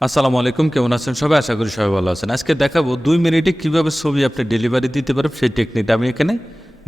আসসালামু আলাইকুম, কেমন আছেন সবাই? আশা করি সবাই ভালো আছেন। আজকে দেখাবো দুই মিনিটে কীভাবে ছবি আপনি ডেলিভারি দিতে পারেন, সেই টেকনিকটা আমি এখানে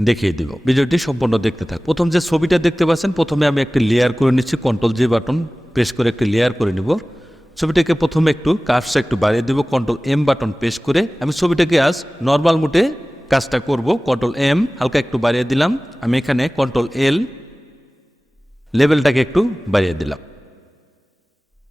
দেখিয়ে দিব। ভিডিওটি সম্পূর্ণ দেখতে থাক প্রথম যে ছবিটা দেখতে পাচ্ছেন, প্রথমে আমি একটি লেয়ার করে নিচ্ছি কন্ট্রোল যে বাটন প্রেস করে একটি লেয়ার করে নিব। ছবিটাকে প্রথমে একটু কাজটা একটু বাড়িয়ে দেবো কন্ট্রোল এম বাটন প্রেস করে। আমি ছবিটাকে আজ নর্মাল মুটে কাজটা করব। কন্ট্রোল এম হালকা একটু বাড়িয়ে দিলাম। আমি এখানে কন্ট্রোল এল লেভেলটাকে একটু বাড়িয়ে দিলাম।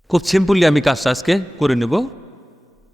খুব সিম্পলি আমি কাজটা আজকে করে নেব।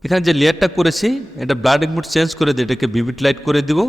এখানে যে লেয়ারটা করেছি, এটা ব্লাড মুড চেঞ্জ করে দিয়ে এটাকে বিবিট লাইট করে দিব।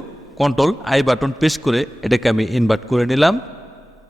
কন্ট্রোল আই বাটন প্রেস করে এটাকে আমি ইনভার্ট করে নিলাম।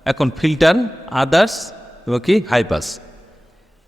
এখন ফিল্টার আদার্স এবং কি হাই পাস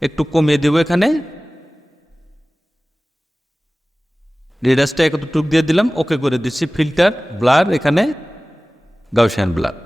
একটু কমিয়ে দেবো এখানে। রেডাসটা একটু দিয়ে দিলাম, ওকে করে দিচ্ছি ফিল্টার ব্লার এখানে গাউশিয়ান ব্লার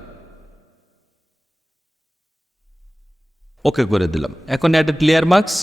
ওকে করে দিলাম। এখন added layer marks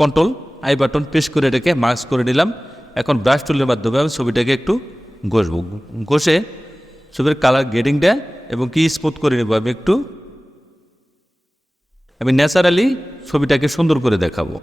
control I button press করে এটাকে মার্কস করে নিলাম। এখন ব্রাশ টুলের মাধ্যমে আমি ছবিটাকে একটু ঘষবো। ঘষে ছবির কালার গ্রেডিংটা এবং কি স্মুথ করে নেব আমি একটু, আমি ন্যাচারালি ছবিটাকে সুন্দর করে দেখাবো।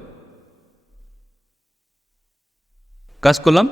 কাজ করলাম।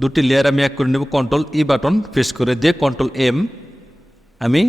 দুটি লেয়ার আমি এক করে নেব কন্ট্রোল ই বাটন প্রেস করে দিয়ে কন্ট্রোল এম আমি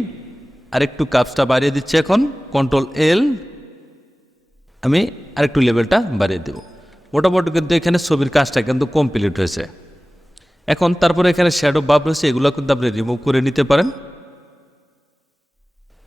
আরেকটু কাপসটা বাড়িয়ে দিচ্ছি এখন কন্ট্রোল এল আমি আরেকটু লেভেলটা বাড়িয়ে দেব। মোটামুটি কিন্তু এখানে ছবির কাজটা কিন্তু কমপ্লিট হয়েছে। এখন তারপরে এখানে শ্যাডো বাব রয়েছে, এগুলো কিন্তু আপনি রিমুভ করে নিতে পারেন।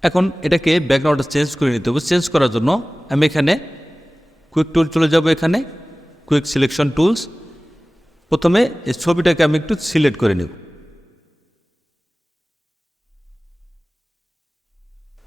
এখন এটাকে ব্যাকগ্রাউন্ডটা চেঞ্জ করে নিতে হবে। চেঞ্জ করার জন্য আমি এখানে কুইক টুল চলে যাব এখানে কুইক সিলেকশন টুলস প্রথমে এই ছবিটাকে আমি একটু সিলেক্ট করে নেব।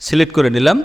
সিলেক্ট করে নিলাম।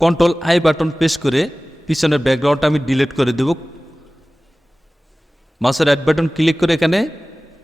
কন্ট্রোল আই বাটন প্রেস করে পিছনের ব্যাকগ্রাউন্ডটা আমি ডিলিট করে দেব। মাউসের অ্যাড বাটন ক্লিক করে এখানে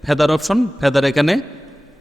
ফেদার অপশন ফেদার এখানে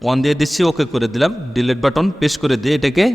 ওয়ান দিয়ে দিচ্ছি ওকে করে দিলাম। ডিলিট বাটন প্রেস করে দিয়ে এটাকে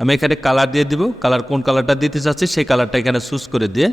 আমি এখানে কালার দিয়ে দিব। কালার কোন কালারটা দিতে চাচ্ছি, সেই কালারটা এখানে চুজ করে দিয়ে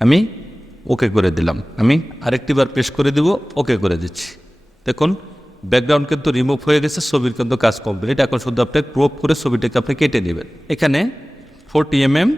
আমি ওকে করে দিলাম। আমি আরেকটিবার প্রেস করে দিব ওকে করে দিচ্ছি। দেখুন ব্যাকগ্রাউন্ড কিন্তু রিমুভ হয়ে গেছে, ছবির কিন্তু কাজ কমপ্লিট এখন শুধু আপনি ক্রপ করে ছবিটাকে আপনি কেটে নেবেন। এখানে forty M M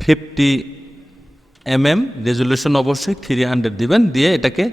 fifty M M resolution অবশ্যই থ্রি হান্ড্রেড দিবেন, দিয়ে এটাকে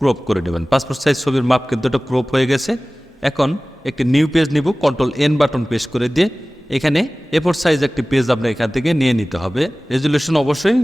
ক্রপ করে নেবেন। পাসপোর্ট সাইজ ছবির মাপ কিন্তু এটা ক্রপ হয়ে গেছে। এখন একটি নিউ পেজ নিব কন্ট্রোল এন বাটন প্রেস করে দিয়ে এখানে এফোর সাইজ একটি পেজ আপনার এখান থেকে নিয়ে নিতে হবে। রেজুলেশন অবশ্যই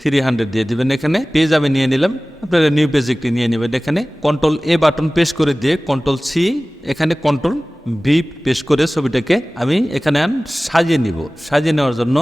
থ্রি হান্ড্রেড দিয়ে দেবেন এখানে। পেজ আমি নিয়ে নিলাম। আপনারা নিউ পেজ একটি নিয়ে নেবেন এখানে। কন্ট্রোল এ বাটন প্রেস করে দিয়ে কন্ট্রোল সি এখানে কন্ট্রোল বি প্রেস করে ছবিটাকে আমি এখানে সাজিয়ে নিব। সাজিয়ে নেওয়ার জন্য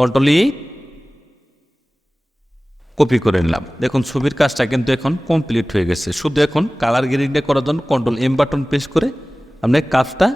কন্ট্রোল ই কপি করে নিলাম। দেখুন, ছবির কাজটা কিন্তু এখন কমপ্লিট হয়ে গেছে। শুধু এখন কালার গ্রেডিংটা করার জন্য কন্ট্রোল এম বাটন প্রেস করে আপনি কাজটা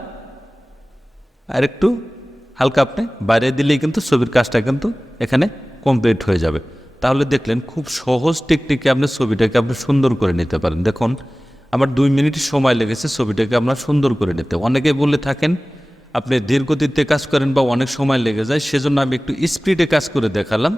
আর একটু হালকা আপনি বাইরে দিলেই কিন্তু ছবির কাজটা কিন্তু এখানে কমপ্লিট হয়ে যাবে। তাহলে দেখলেন খুব সহজ টেকনিকে আপনি ছবিটাকে আপনি সুন্দর করে নিতে পারেন। দেখুন, আমার দুই মিনিট সময় লেগেছে ছবিটাকে আপনার সুন্দর করে নিতে। অনেকে বলে থাকেন, আপনি ধীরগতিতে কাজ করেন বা অনেক সময় লেগে যায়, সেজন্য আমি একটু স্পিডে কাজ করে দেখালাম।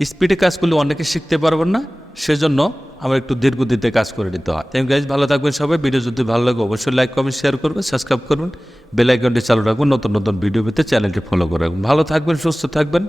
স্পিডে কাজ করলে অনেকে শিখতে পারবেন না, সেজন্য আমার একটু দীর্ঘদিতে কাজ করে নিতে হয়। তাই গাইজ ভালো থাকবেন সবাই। ভিডিও যদি ভালো লাগে, অবশ্যই লাইক কমেন্ট শেয়ার করবেন সাবস্ক্রাইব করবেন। বেলাইকনটি চালু রাখবেন, নতুন নতুন ভিডিও পেতে চ্যানেলটি ফলো করে রাখবেন। ভালো থাকবেন, সুস্থ থাকবেন।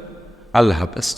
আল্লাহ হাফেজ।